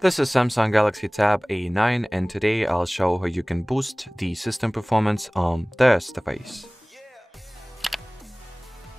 This is Samsung Galaxy Tab A9 and today I'll show how you can boost the system performance on this device.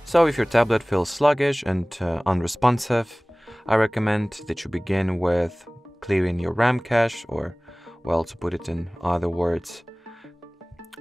So if your tablet feels sluggish and uh, unresponsive, I recommend that you begin with clearing your RAM cache or, well, to put it in other words,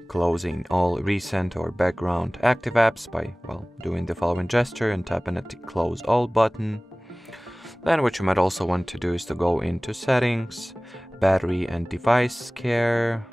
closing all recent or background active apps by, well, doing the following gesture and tapping at the close all button. Then what you might also want to do is to go into settings, battery and device care,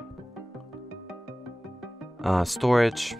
uh, storage.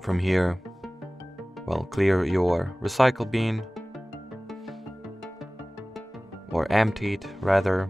From here, well, clear your recycle bin or empty it rather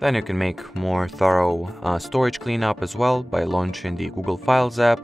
then you can make more thorough uh, storage cleanup as well by launching the Google Files app,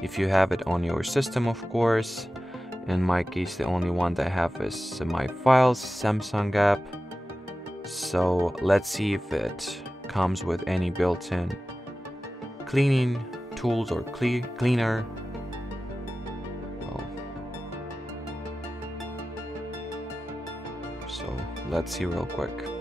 if you have it on your system of course. In my case the only one that I have is My Files Samsung app. So let's see if it comes with any built-in cleaning tools or cle cleaner. Well, so let's see real quick.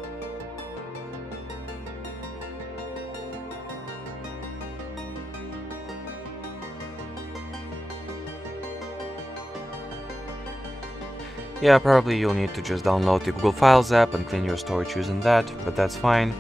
Yeah, probably you'll need to just download the Google Files app and clean your storage using that, but that's fine.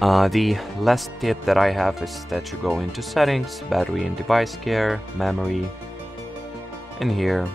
Uh, the last tip that I have is that you go into settings, battery and device care, memory, and here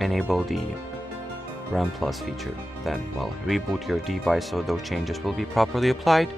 enable the RAM Plus feature. Then, well, reboot your device so those changes will be properly applied.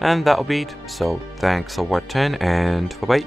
And that'll be it. So, thanks for watching and bye bye.